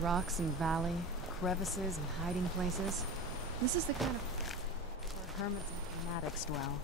Rocks and valley, crevices and hiding places. This is the kind of where hermits and fanatics dwell.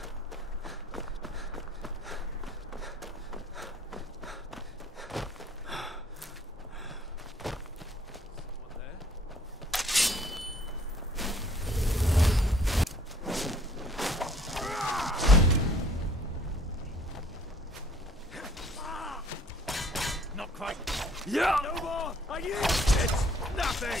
Yeah! No more! I yield! It's nothing!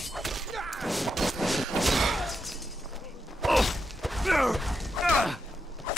Oh! No! Ah!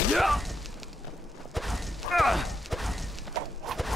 Yeah! Ah!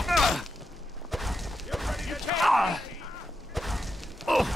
Ah! You're ready to kill! Ah! Oh!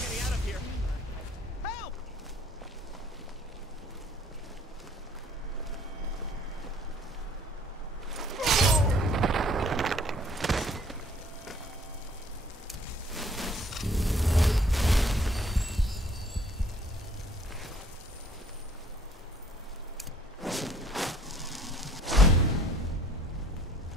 Getting out of here! Help!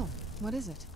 Oh, what is it?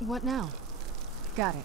What now? Got it.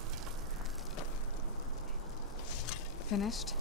Finished?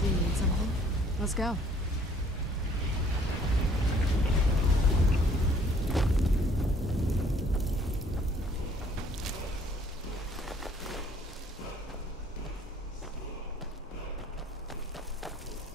Do you need something? Let's go.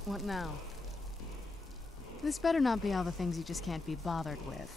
What now? This better not be all the things you just can't be bothered with.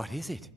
What is it?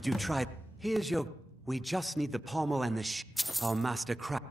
Did you try? Here's your. We just need the pommel and the sh. Our master crack.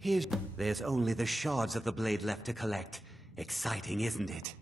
Here's. There's only the shards of the blade left to collect. Exciting, isn't it?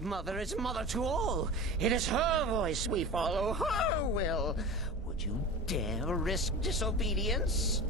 Mother is mother to all. It is her voice we follow, her will. Would you dare risk disobedience?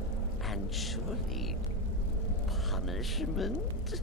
And surely punishment?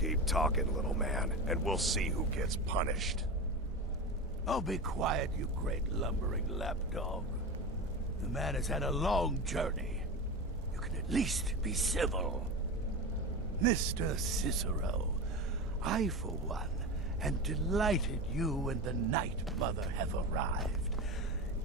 Keep talking, little man, and we'll see who gets punished. Oh, be quiet, you great lumbering lapdog. The man has had a long journey. You can at least be civil. Mr. Cicero, I, for one, am delighted you and the Night Mother have arrived.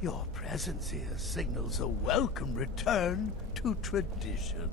Your presence here signals a welcome return to tradition.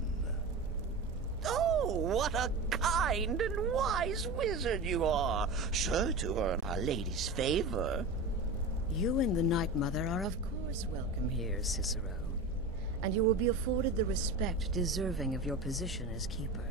Oh, what a kind and wise wizard you are! Sure to earn our lady's favor. You and the Night Mother are of course welcome here, Cicero. And you will be afforded the respect deserving of your position as Keeper.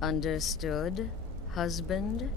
Understood, husband?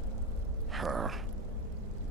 Her.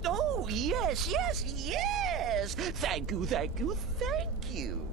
Oh, yes, yes, yes! Thank you, thank you, thank you!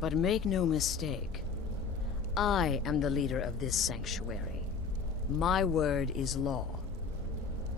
But make no mistake. I am the leader of this sanctuary. My word is law.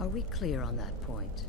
Are we clear on that point?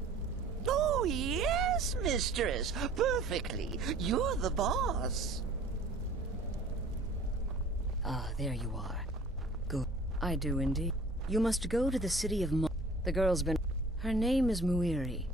Oh, yes, mistress! Perfectly! You're the boss! Ah, there you are. Good. I do indeed. You must go to the city of Mo- The girl's been- Her name is Muiri.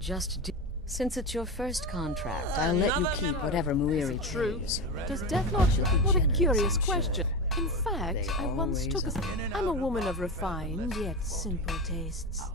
Just do- Since it's your first contract, I'll let you keep whatever Muiri pays. Does Deathlord... What a curious question. In fact, They I once took a... I'm a woman of refined yet simple tastes.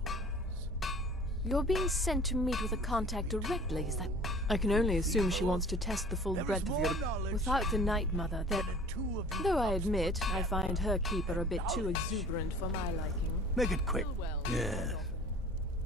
You're being sent to meet with a contact directly, is that... I can only assume she wants to test the full breadth of your... knowledge Without the Night Mother, that... than the two of you. Though I admit, I find her keeper a bit too exuberant for my liking. Make it quick. Yes.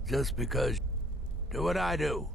Just because. Do what I do.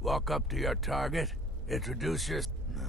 Walk up to your target, introduce your. No,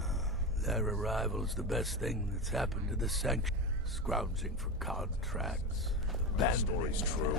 their arrival's the best thing that's happened to the sanctuary. Scrounging for contracts. That story's true.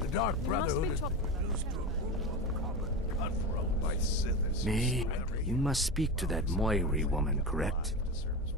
The Dark Brotherhood has Me? You must speak to that Muiri woman, correct?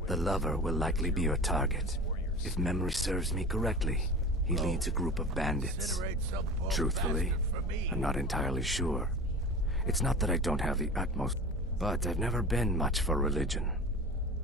The lover will likely be your target. If memory serves me correctly, he leads a group of bandits. Truthfully. I'm not entirely sure. It's not that I don't have the utmost, but I've never been much for religion.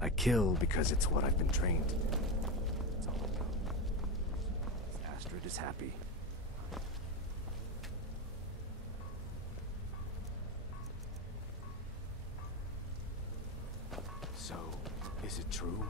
I kill because it's what I've been trained to do. Astrid is happy. So, is it true?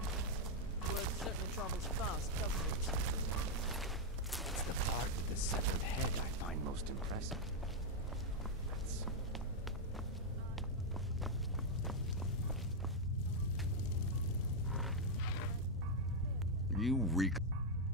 Word certainly travels fast, doesn't it? It's the part with the severed head I find most impressive. That's... You reek.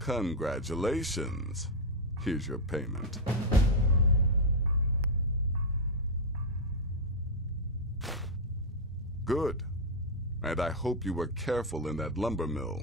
Congratulations. Here's your payment. Hope you were careful in that lumber mill.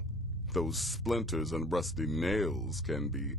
Those splinters and rusty nails can be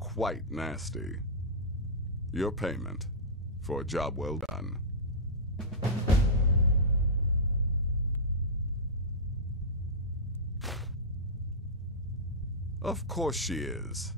quite nasty. Your payment for a job well done. Of course she is.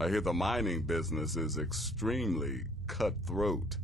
I hear the mining business is extremely cutthroat.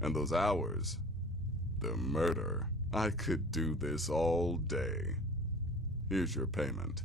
And those hours, the murder. I could do this all day. Here's your payment.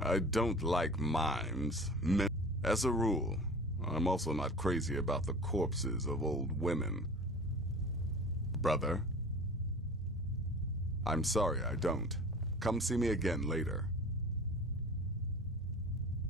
I don't like mimes. As a rule, I'm also not crazy about the corpses of old women. Brother? I'm sorry, I don't. Come see me again later.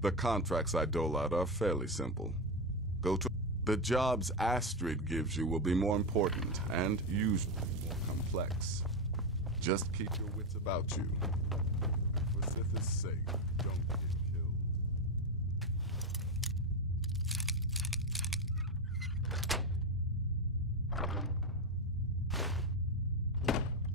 The contracts I dole out are fairly simple. Go to. The jobs Astrid gives you will be more important and usually more complex. Just keep your wits about you. For Sithis' sake, don't get killed.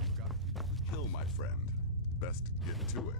You've got people to kill, my friend. Best get to it.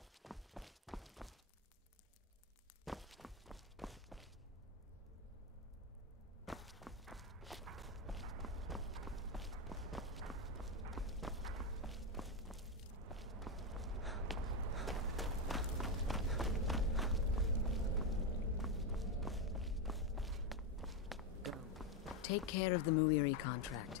Take care of the Muiri contract.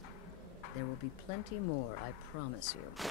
There will be plenty more, I promise you.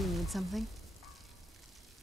Do you need something?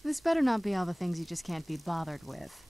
This better not be all the things you just can't be bothered with.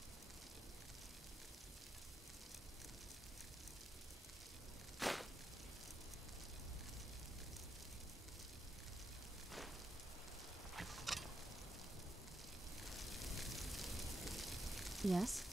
Yes?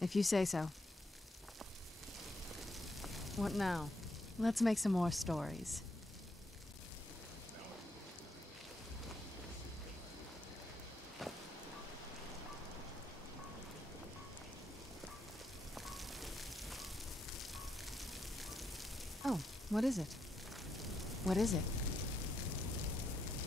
If you say so. What now? Let's make some more stories. Oh, what is it? What is it?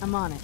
I'm on it.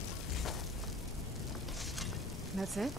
That's it?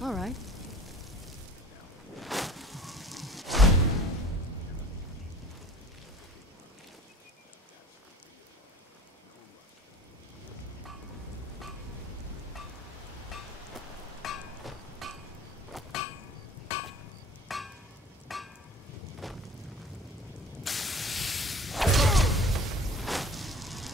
All right.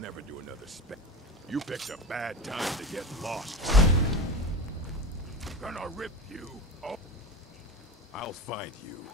Never do another spec. You picked a bad time to get lost. Gonna rip you. Oh. I'll find you.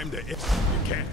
Time to... You can't...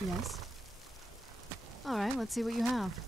Yes? Alright, let's see what you have.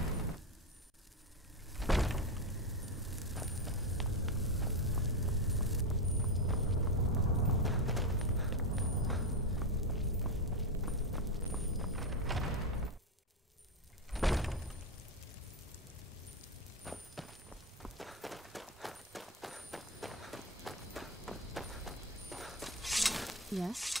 Yes?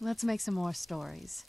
Let's make some more stories.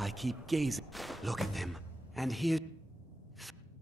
I keep gazing. Look at them. And here...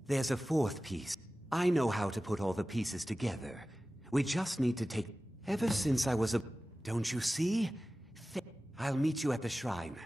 There's a fourth piece. I know how to put all the pieces together. We just need to take... Ever since I was a... Don't you see? I'll meet you at the shrine.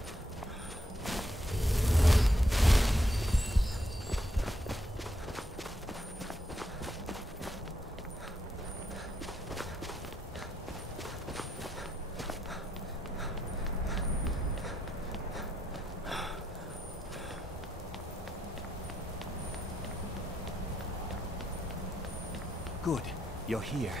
Good. You're here.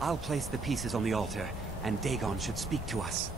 I'll place the pieces on the altar, and Dagon should speak to us.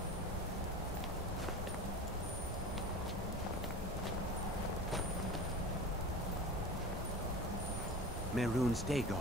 Mehrunes Dagon,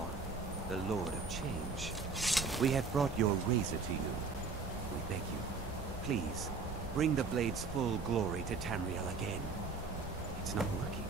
the Lord of Change. We have brought your razor to you. We beg you, please, bring the blade's full glory to Tamriel again. It's not working.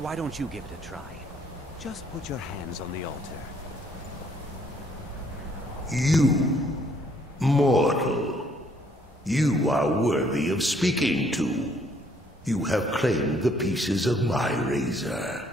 Why don't you give it a try? Just put your hands on the altar. You, mortal, you are worthy of speaking to. You have claimed the pieces of my razor.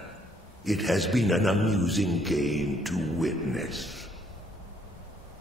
It has been an amusing game to witness.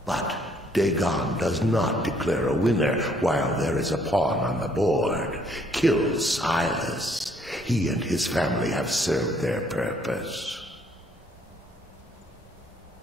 But Dagon does not declare a winner while there is a pawn on the board. Kill Silus. He and his family have served their purpose.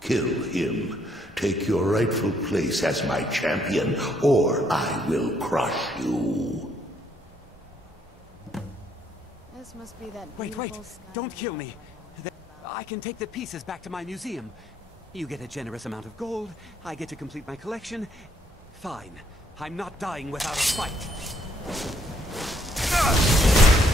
Kill him. Take your rightful place as my champion, or I will crush you. This must be that Wait, wait! sky- Don't kill me! I can take the pieces back to my museum. You get a generous amount of gold, I get to complete my collection. Fine. I'm not dying without a fight.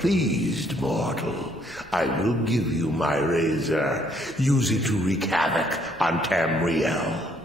Pleased, mortal. I will give you my razor. Use it to wreak havoc on Tamriel.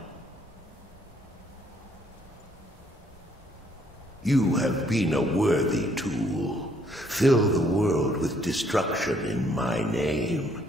You have been a worthy tool. Fill the world with destruction in my name.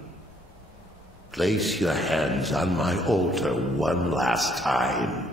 Place your hands on my altar one last time,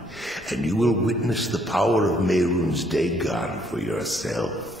and you will witness the power of Mehrunes Dagon for yourself.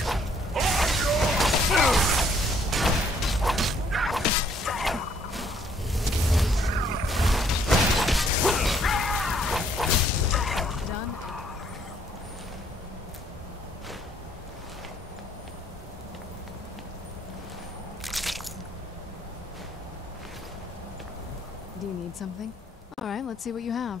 Let's see what you have.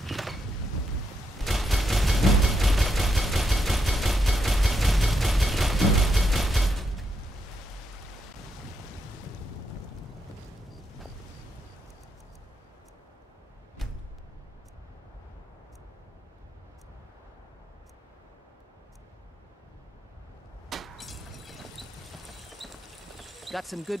Got some good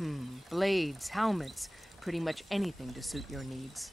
Hmm, blades, helmets, pretty much anything to suit your needs.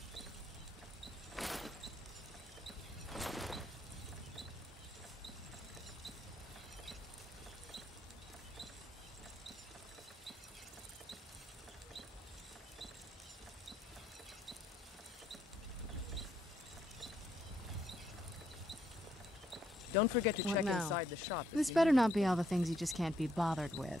Don't forget to What check now? inside the shop. This better not be all the things you just can't be bothered with.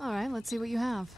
All right, let's see what you have.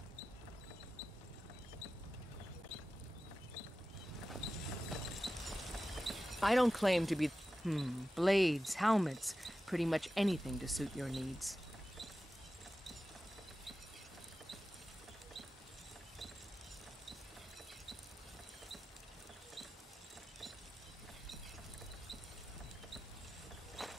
I don't claim to be. Hmm. Blades, helmets, pretty much anything to suit your needs.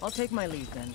I'll take my leave then.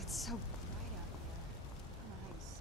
It's so bright out here. Nice.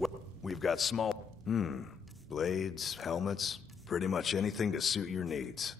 Wh- We've got small... Hmm. Blades, helmets, pretty much anything to suit your needs.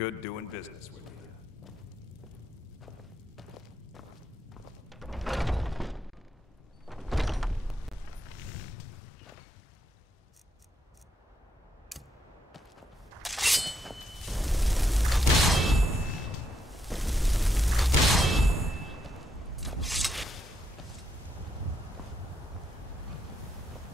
Good doing business with you.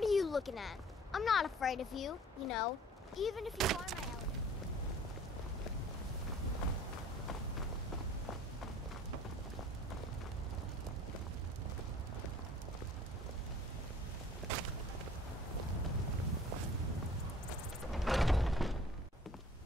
What are you looking at? I'm not afraid of you, you know, even if you are my.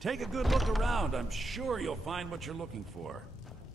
Take a good look around. I'm sure you'll find what you're looking for.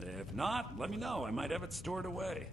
If not, let me know. I might have it stored away.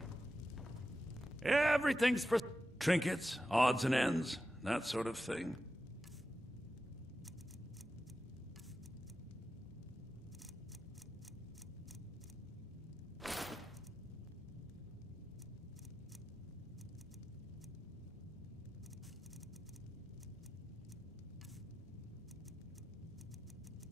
Everything's for trinkets, odds and ends, that sort of thing.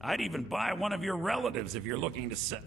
I'd even buy one of your relatives if you're looking to sell.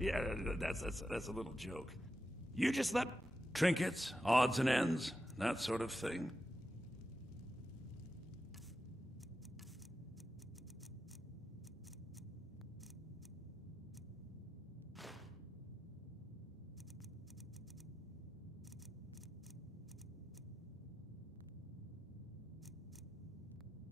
yeah, that's, that's, that's a little joke. You just let trinkets, odds and ends, that sort of thing.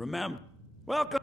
Remember, welcome.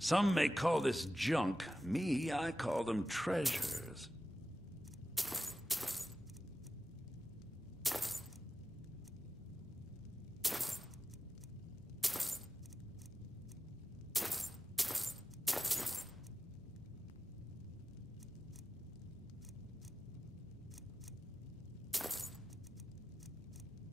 Some may call this junk. Me, I call them treasures.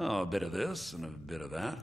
Oh, a bit of this and a bit of that.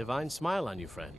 Divine smile on you, friend.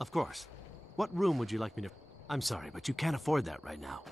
Of course. What room would you like me to... I'm sorry, but you can't afford that right now.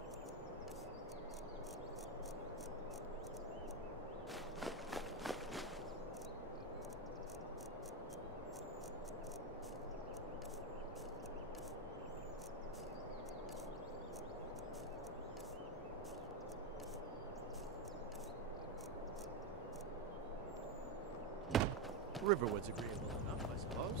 Riverwood's agreeable enough, I suppose.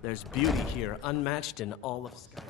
There's beauty here, unmatched in all of Sky.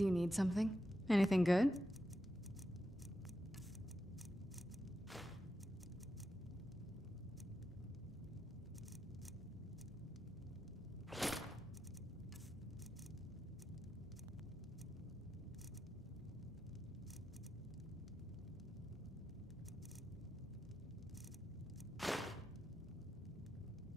Do you need something? Anything good?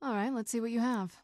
All right, let's see what you have.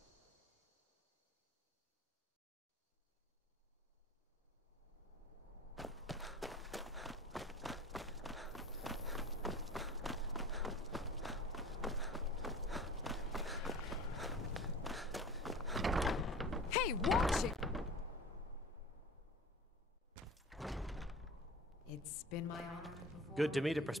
Been my honor. Good to meet a pers-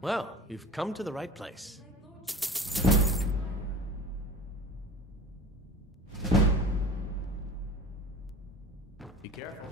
Well, you've come to the right place. Be careful.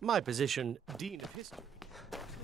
My position, Dean of History,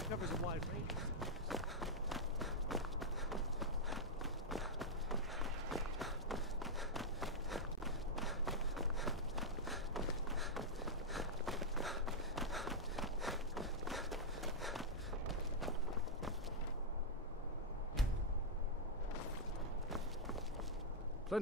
covers a wide range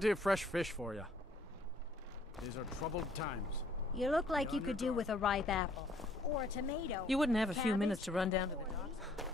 Plenty of fresh fish for you. These are troubled times. You look like you could do with a ripe apple. Or a tomato. You wouldn't have a few minutes to run down to the docks?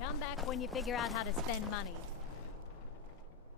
Come back when you figure out how to spend money.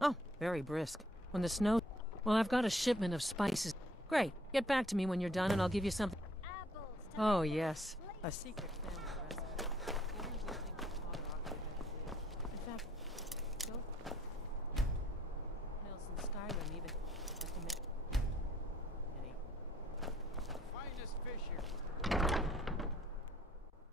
Oh, very brisk. When the snow. Well, I've got a shipment of spices. Great. Get back to me when you're done, and I'll give you something. Oh, yes. A secret family recipe. In fact, don't. Nelson Skyrim even recommend. Finest fish here.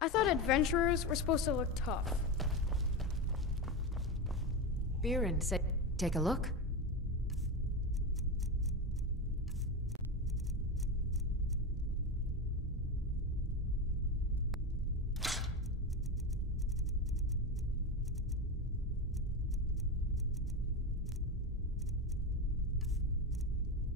I thought adventurers were supposed to look tough. Biren said, take a look.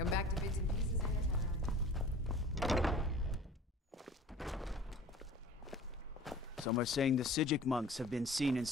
Come back to bits and pieces anytime. Some are saying the Psijic monks have been seen in.